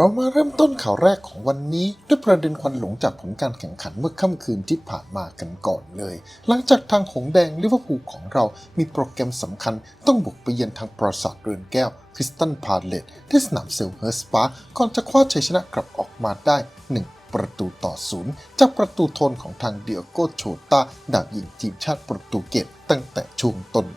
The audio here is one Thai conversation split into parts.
เรามาเริ่มต้นข่าวแรกของวันนี้ ด้วยประเด็นควันหลงจากผลการแข่งขันเมื่อค่ำคืนที่ผ่านมากันก่อนเลย หลังจากทางหงแดงลิเวอร์พูลของเรามีโปรแกรมสำคัญ ต้องบุกไปเยือนทางปราสาทเรือนแก้วคริสตันพาเลตที่สนามเซลเฮิร์สปาก่อนจะคว้าชัยชนะกลับออกมาได้ 1ประตูต่อศูนย์จากประตูโทนของทางเดียโกโชตาดาวยิงทีมชาติโปรตุเกสตั้งแต่ช่วงต้น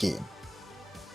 เกม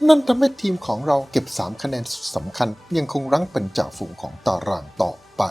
นั่นทำให้ทีมของเราเก็บ 3 คะแนนสำคัญ ยังคงรั้งเป็นจ่าฝูงของตารางต่อไป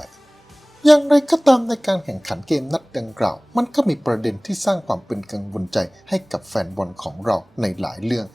อย่างไรก็ตามในการแข่งขันเกมนัดดังกล่าว มันก็มีประเด็นที่สร้างความเป็นกังวลใจให้กับแฟนบอลของเราในหลายเรื่อง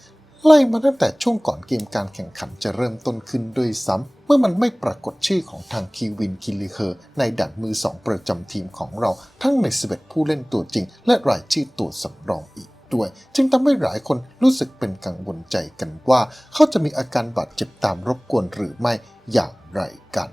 ไล่มาตั้งแต่ช่วงก่อนเกมการแข่งขันจะเริ่มต้นขึ้นด้วยซ้ำเมื่อมันไม่ปรากฏชื่อของทางคีวินคิลิเคอร์ในด่านมือสองประจำทีมของเรา ทั้งใน11ผู้เล่นตัวจริง และรายชื่อตัวสำรองอีก ด้วย จึงทำให้หลายคนรู้สึกเป็นกังวลใจกันว่า เขาจะมีอาการบาดเจ็บตามรบกวนหรือไม่อย่างไรกัน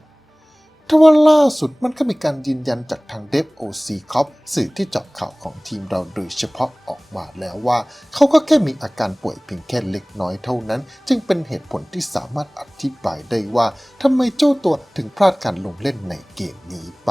ทว่าล่าสุดมันก็มีการยืนยันจากทางเดฟโอซีคอปสื่อที่เจาะข่าวของทีมเราโดยเฉพาะออกมาแล้วว่า เขาก็แค่มีอาการป่วยเพียงแค่เล็กน้อยเท่านั้น จึงเป็นเหตุผลที่สามารถอธิบายได้ว่าทำไมเจ้าตัวถึงพลาดการลงเล่นในเกมนี้ไป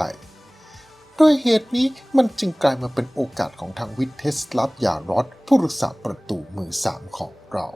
ด้วยเหตุนี้มันจึงกลายมาเป็นโอกาสของทางวิทเทสลับยารอดผู้รักษาประตูมือสามของเรา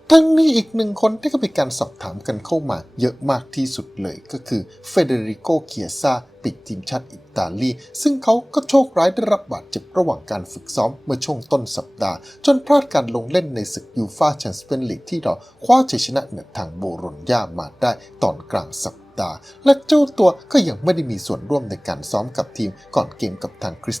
ทั้งนี้อีกหนึ่งคนที่ก็มีการสอบถามกันเข้ามาเยอะมากที่สุดเลยก็คือเฟเดริโกเคียซาปีกทีมชาติอิตาลี ซึ่งเขาก็โชคร้ายได้รับบาดเจ็บระหว่างการฝึกซ้อมเมื่อช่วงต้นสัปดาห์ จนพลาดการลงเล่นในศึกยูฟาแชมเปี้ยนลีกที่เราคว้าชัยชนะเหนือทางโบโรญญามาได้ตอนกลางสัปาห์และเจ้าตัวก็ยังไม่ได้มีส่วนร่วมในการซ้อมกับทีมก่อนเกมกับทางคริส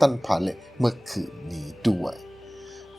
ตันพาเลตเมื่อคืนนี้ด้วย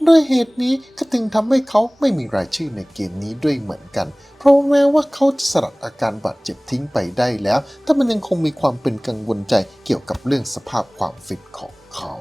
ด้วยเหตุนี้ก็จึงทำให้เขาไม่มีรายชื่อในเกมนี้ด้วยเหมือนกัน เพราะแม้ว่าเขาจะสลัดอาการบาดเจ็บทิ้งไปได้แล้ว แต่มันยังคงมีความเป็นกังวลใจเกี่ยวกับเรื่องสภาพความฟิตของเขา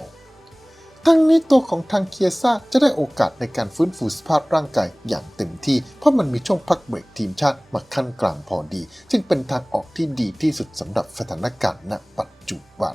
ทั้งนี้ตัวของทางเคียซ่าจะได้โอกาสในการฟื้นฟูสภาพร่างกายอย่างเต็มที่ เพราะมันมีช่วงพักเบรกทีมชาติมาขั้นกลางพอดี จึงเป็นทางออกที่ดีที่สุดสำหรับสถานการณ์ณปัจจุบัน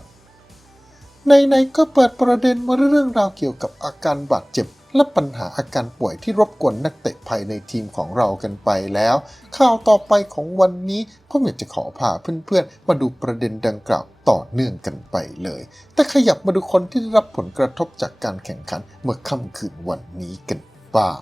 ในๆก็เปิดประเด็นมาเรื่องราวเกี่ยวกับอาการบาดเจ็บ และปัญหาอาการป่วยที่รบกวนนักเตะภายในทีมของเรากันไปแล้ว ข่าวต่อไปของวันนี้ผมอยากจะขอพาเพื่อนๆ มาดูประเด็นดังกล่าว ต่อเนื่องกันไปเลย แต่ขยับมาดูคนที่ได้รับผลกระทบจากการแข่งขันเมื่อค่ำคืนวันนี้กันบ้าง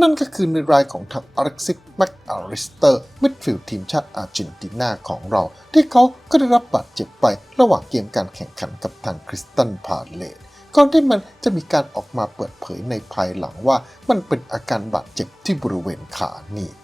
นั่นก็คือในรายของทางอเล็กซิสแม็กอาริสเตอร์มิดฟิลด์ทีมชาติอาร์เจนตินาของเรา ที่เขาก็ได้รับบาดเจ็บไประหว่างเกมการแข่งขันกับทางคริสตันพาเลตก่อนที่มันจะมีการออกมาเปิดเผยในภายหลังว่ามันเป็นอาการบาดเจ็บที่บริเวณขาหนีบ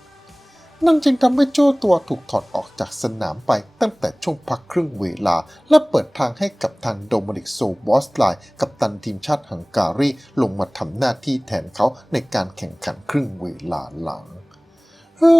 นั่นจึงทำให้โจ้ตัวถูกถอดออกจากสนามไปตั้งแต่ช่วงพักครึ่งเวลา และเปิดทางให้กับทางโดมินิกโซบอสไลน์กับตันทีมชาติฮังการีลงมาทำหน้าที่แทนเขาในการแข่งขันครึ่งเวลาหลัง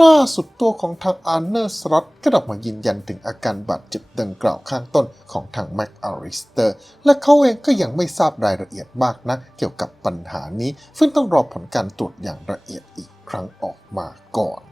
ล่าสุดตัวของทางอาร์เนอร์สล็อตก็ออกมายืนยันถึงอาการบาดเจ็บดังกล่าวข้างต้นของทางแม็กอาริสเตอร์ และเขาเองก็ยังไม่ทราบรายละเอียดมากนะเกี่ยวกับปัญหานี้ ซึ่งต้องรอผลการตรวจอย่างละเอียดอีกครั้งออกมาก่อน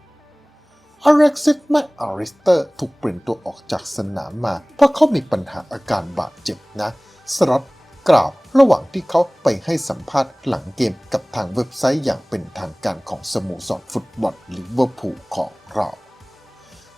อเล็กซิสแมคอาริสเตอร์ถูกเปลี่ยนตัวออกจากสนามมา เพราะเขามีปัญหาอาการบาดเจ็บนะ สล็อตกล่าวระหว่างที่เขาไปให้สัมภาษณ์หลังเกมกับทางเว็บไซต์อย่างเป็นทางการของสโมสรฟุตบอลลิเวอร์พูลของเรา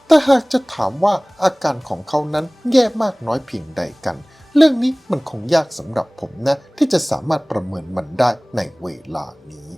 แต่หากจะถามว่าอาการของเขานั้นแย่มากน้อยเพียงใดกัน เรื่องนี้มันคงยากสำหรับผมนะ ที่จะสามารถประเมินมันได้ในเวลานี้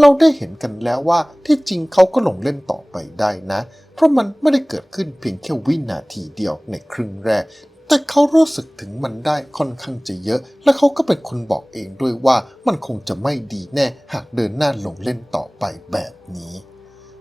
เราได้เห็นกันแล้วว่าที่จริงเขาก็ลงเล่นต่อไปได้นะ เพราะมันไม่ได้เกิดขึ้นเพียงแค่วินาทีเดียวในครึ่งแรก แต่เขารู้สึกถึงมันได้ค่อนข้างจะเยอะ และเขาก็เป็นคนบอกเองด้วยว่ามันคงจะไม่ดีแน่หากเดินหน้าลงเล่นต่อไปแบบนี้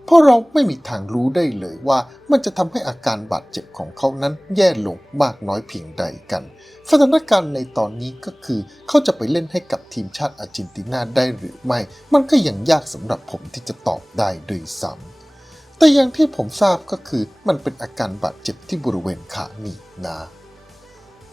เพราะเราไม่มีทางรู้ได้เลยว่ามันจะทำให้อาการบาดเจ็บของเขานั้นแย่ลงมากน้อยเพียงใดกัน สถานการณ์ในตอนนี้ก็คือ เขาจะไปเล่นให้กับทีมชาติอาร์เจนตินาได้หรือไม่ มันก็ยังยากสำหรับผมที่จะตอบได้ด้วยซ้ำแต่อย่างที่ผมทราบก็คือมันเป็นอาการบาดเจ็บที่บริเวณขาหนีบนะ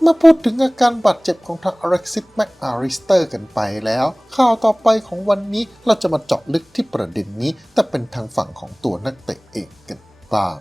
เมื่อพูดถึงอาการบาดเจ็บของทางอเล็กซิสแมกอาริสเตอร์กันไปแล้ว ข่าวต่อไปของวันนี้เราจะมาเจาะลึกที่ประเด็นนี้ แต่เป็นทางฝั่งของตัวนักเตะเองกันบ้าง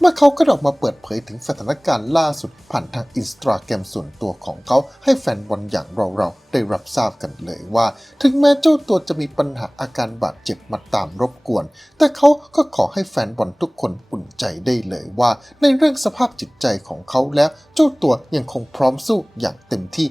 เมื่อเขาก็ได้ออกมาเปิดเผยถึงสถานการณ์ล่าสุดผ่านทางอินสตาแกรมส่วนตัวของเขาให้แฟนบอลอย่างเราๆ ได้รับทราบกันเลยว่า ถึงแม้เจ้าตัวจะมีปัญหาอาการบาดเจ็บมาตามรบกวน แต่เขาก็ขอให้แฟนบอลทุกคนอุ่นใจได้เลยว่า ในเรื่องสภาพจิตใจของเขาแล้ว เจ้าตัวยังคงพร้อมสู้อย่างเต็มที่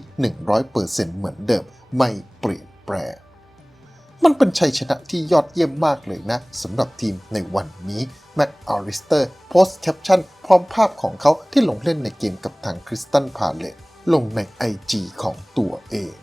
100%เหมือนเดิม ไม่เปลี่ยนแปลง มันเป็นชัยชนะที่ยอดเยี่ยมมากเลยนะสำหรับทีมในวันนี้แม็กอาริสเตอร์โพสต์แคปชั่นพร้อมภาพของเขาที่ลงเล่นในเกมกับทางคริสตันพาเลตลงใน IG ของตัวเอง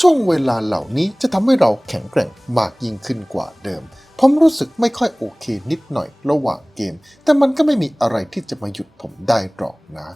ช่วงเวลาเหล่านี้จะทำให้เราแข็งแกร่งมากยิ่งขึ้นกว่าเดิม ผมรู้สึกไม่ค่อยโอเคนิดหน่อยระหว่างเกม แต่มันก็ไม่มีอะไรที่จะมาหยุดผมได้หรอกนะ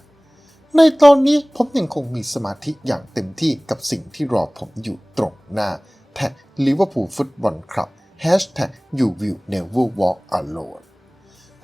ในตอนนี้ผมยังคงมีสมาธิอย่างเต็มที่กับสิ่งที่รอผมอยู่ตรงหน้า แท็กลิเวอร์พูลฟุตบอลคลับ Hashtag you will never walk alone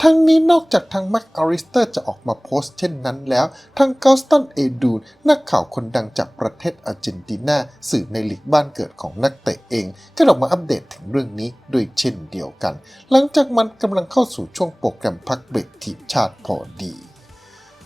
ทั้งนี้นอกจากทางแม็กอาริสเตอร์จะออกมาโพสต์เช่นนั้นแล้วทางกอสตันเอดูนนักข่าวคนดังจากประเทศอาร์เจนตินาสื่อในหลีกบ้านเกิดของนักเตะเอง ก็ออกมาอัปเดตถึงเรื่องนี้ด้วยเช่นเดียวกัน หลังจากมันกำลังเข้าสู่ช่วงโปรแกรมพักเบรกทีมชาติพอดี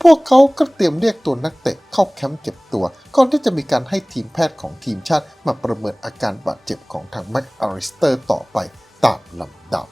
พวกเขาก็เตรียมเรียกตัวนักเตะเข้าแคมป์เก็บตัว ก่อนที่จะมีการให้ทีมแพทย์ของทีมชาติมาประเมินอาการบาดเจ็บของทางแม็กอาริสเตอร์ต่อไปตามลำดับ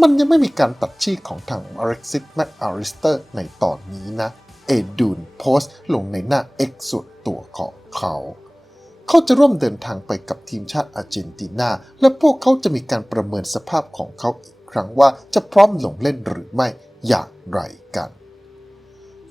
มันยังไม่มีการตัดชื่อของทางอเร็กซิสแม็กอาริสเตอร์ในตอนนี้นะ เอดูนโพสต์ลงในหน้า X ส่วนตัวของเขา เขาจะร่วมเดินทางไปกับทีมชาติอาร์เจนตินา และพวกเขาจะมีการประเมินสภาพของเขาอีกครั้งว่าจะพร้อมลงเล่นหรือไม่อย่างไรกัน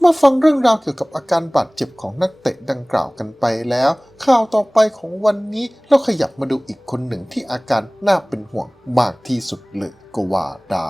มาฟังเรื่องราวเกี่ยวกับอาการบาดเจ็บของนักเตะดังกล่าวกันไปแล้ว ข่าวต่อไปของวันนี้เราขยับมาดูอีกคนหนึ่งที่อาการน่าเป็นห่วงมากที่สุดเลยก็ว่าได้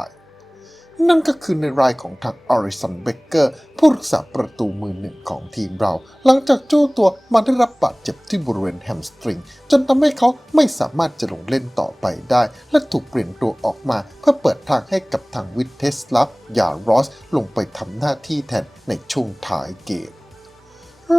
นั่นก็คือในรายของทางออริสันเบเกอร์ผู้รักษาประตูมือหนึ่งของทีมเรา หลังจากเจ้าตัวมาได้รับบาดเจ็บที่บริเวณแฮมสตริง จนทำให้เขาไม่สามารถจะลงเล่นต่อไปได้ และถูกเปลี่ยนตัวออกมา เพื่อเปิดทางให้กับทางวิทเทสลับยารอสลงไปทำหน้าที่แทนในช่วงท้ายเกม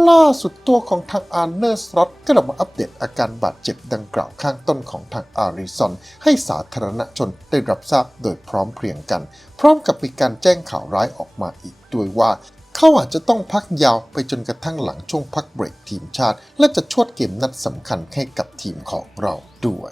ล่าสุดตัวของทางอาร์เนอร์สล็อตก็ออกมาอัปเดตอาการบาดเจ็บดังกล่าวข้างต้นของทางอาริซอนให้สาธารณชนได้รับทราบโดยพร้อมเพรียงกัน พร้อมกับมีการแจ้งข่าวร้ายออกมาอีกด้วยว่าเขาอาจจะต้องพักยาวไปจนกระทั่งหลังช่วงพักเบรกทีมชาติ และจะชวดเกมนัดสำคัญให้กับทีมของเราด้วย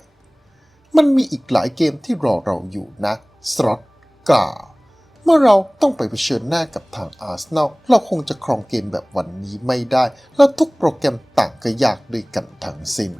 มันมีอีกหลายเกมที่รอเราอยู่นะสล็อตกล่าว มื่อเราต้องไปเผชิญหน้ากับทางอาร์เซนอลเราคงจะครองเกมแบบวันนี้ไม่ได้ และทุกโปรแกรมต่างก็ยากด้วยกันทั้งสิ้น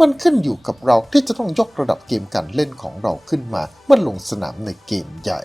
มันขึ้นอยู่กับเราที่จะต้องยกระดับเกมการเล่นของเราขึ้นมาเมื่อลงสนามในเกมใหญ่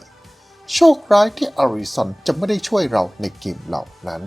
โชคร้ายที่อาริสันจะไม่ได้ช่วยเราในเกมเหล่านั้น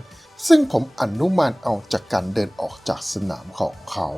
ซึ่งผมอนุมานเอาจากการเดินออกจากสนามของเขา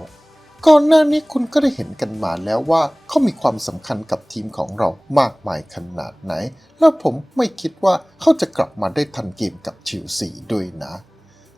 ก่อนหน้านี้คุณก็ได้เห็นกันมาแล้วว่าเขามีความสำคัญกับทีมของเรามากมายขนาดไหน และผมไม่คิดว่าเขาจะกลับมาได้ทันเกมกับชิลซีด้วยนะ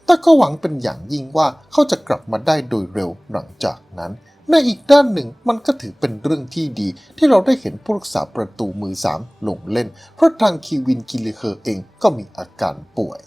แต่ก็หวังเป็นอย่างยิ่งว่าเขาจะกลับมาได้โดยเร็วหลังจากนั้น ในอีกด้านหนึ่งมันก็ถือเป็นเรื่องที่ดี ที่เราได้เห็นผู้รักษาประตูมือสามลงเล่น เพราะทางคีวินกิลิเคอร์เองก็มีอาการป่วย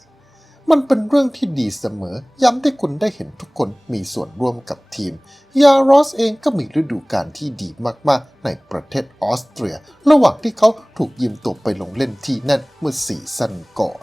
มันเป็นเรื่องที่ดีเสมอ ย้ำที่คุณได้เห็นทุกคนมีส่วนร่วมกับทีม ยารอสเองก็มีฤดูกาลที่ดีมากๆ ในประเทศออสเตรีย ระหว่างที่เขาถูกยืมตัวไปลงเล่นที่นั่นเมื่อสี่ซันก่อน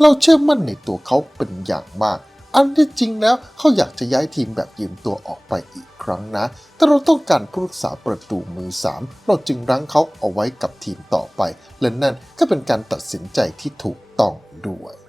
เราเชื่อมั่นในตัวเขาเป็นอย่างมาก อันที่จริงแล้วเขาอยากจะย้ายทีมแบบยืมตัวออกไปอีกครั้งนะ แต่เราต้องการผู้รักษาประตูมือสามเราจึงรั้งเขาเอาไว้กับทีมต่อไป และนั่นก็เป็นการตัดสินใจที่ถูกต้องด้วย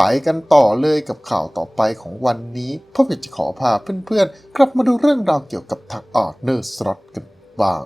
ไปกันต่อเลยกับข่าวต่อไปของวันนี้ผมอยากจะขอพาเพื่อนๆ กลับมาดูเรื่องราวเกี่ยวกับทางอาร์เนอร์สล็อตกันบ้าง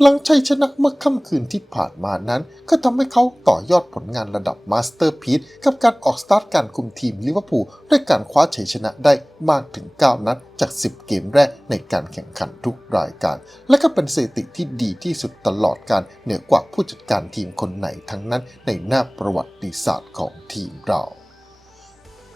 หลังชัยชนะเมื่อค่ำคืนที่ผ่านมานั้น ก็ทำให้เขาต่อยอดผลงานระดับมาสเตอร์พีซกับการออกสตาร์ทการคุมทีมลิเวอร์พูลด้วยการคว้าชัยชนะได้มากถึง 9 นัดจาก 10 เกมแรกในการแข่งขันทุกรายการ และก็เป็นสถิติที่ดีที่สุดตลอดการเหนือกว่าผู้จัดการทีมคนไหนทั้งนั้นในหน้าประวัติศาสตร์ของทีมเรา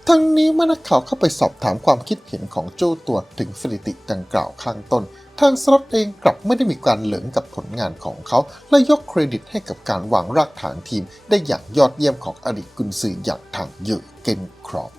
ทั้งนี้เมื่อนักข่าวเข้าไปสอบถามความคิดเห็นของโจ้ตัวถึงสถิติดังกล่าวข้างต้น ทางสล็อตเองกลับไม่ได้มีการเหลิงกับผลงานของเขา และยกเครดิตให้กับการวางรากฐานทีม ได้อย่างยอดเยี่ยมของอดีตกุนซืออย่างทางเยอเกนครอป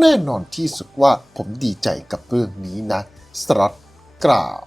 แน่นอนที่สุดว่าผมดีใจกับเรื่องนี้นะสล็อตกล่าว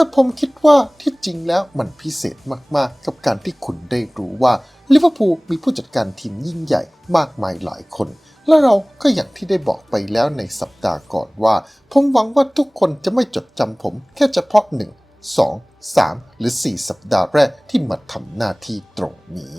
แต่ผมคิดว่าที่จริงแล้วมันพิเศษมากๆ กับการที่คุณได้รู้ว่าลิเวอร์พูลมีผู้จัดการทีมยิ่งใหญ่มากมายหลายคน และเราก็อย่างที่ได้บอกไปแล้วในสัปดาห์ก่อนว่า ผมหวังว่าทุกคนจะไม่จดจำผมแค่เฉพาะ 1 2 3 หรือ 4 สัปดาห์แรกที่มาทำหน้าที่ตรงนี้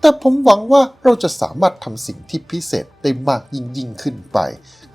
แต่ผมหวังว่าเราจะสามารถทำสิ่งที่พิเศษได้มากยิ่งยิ่งขึ้นไป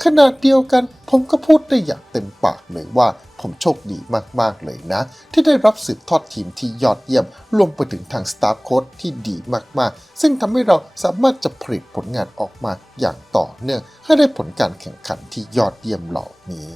ขณะเดียวกันผมก็พูดได้อย่างเต็มปากเลยว่า ผมโชคดีมาก ๆ เลยนะ ที่ได้รับสืบทอดทีมที่ยอดเยี่ยม รวมไปถึงทางสตาฟโค้ชที่ดีมาก ๆ ซึ่งทำให้เราสามารถจะผลิตผลงานออกมาอย่างต่อเนื่อง ให้ได้ผลการแข่งขันที่ยอดเยี่ยมเหล่านี้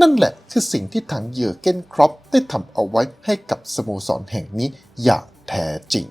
นั่นแหละคือสิ่งที่ทางเยอเกนครอปได้ทำเอาไว้ให้กับสโมสรแห่งนี้อย่างแท้จริง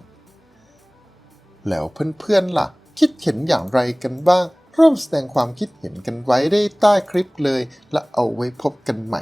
แล้วเพื่อนๆล่ะ คิดเห็นอย่างไรกันบ้าง ร่วมแสดงความคิดเห็นกันไว้ได้ใต้คลิปเลย และเอาไว้พบกันใหม่